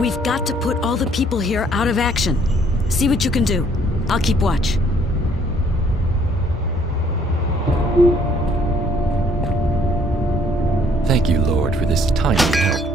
We've got to put all the people here out of action. See what you can do. I'll keep watch. Thank you, Lord, for this timely help.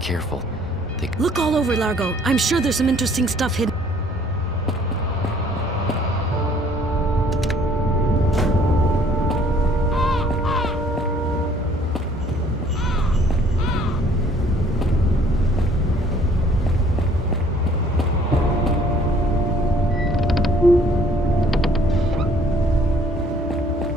Careful. They Look all over, Largo. I'm sure there's some interesting stuff hidden.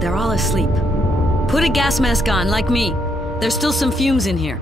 They're all asleep. Put a gas mask on, like me. There's still some fumes in here.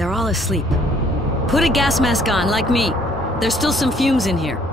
They're all asleep. Put a gas mask on, like me. There's still some fumes in here.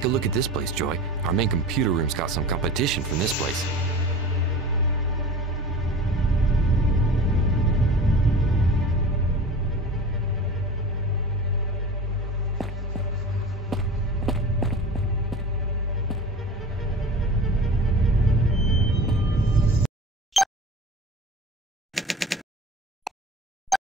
Take a look at this place, Joy. Our main computer room's got some competition from this place.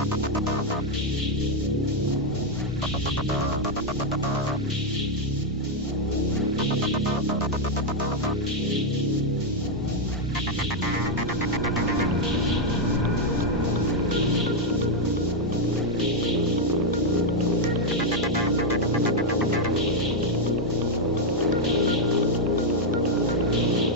Thank you.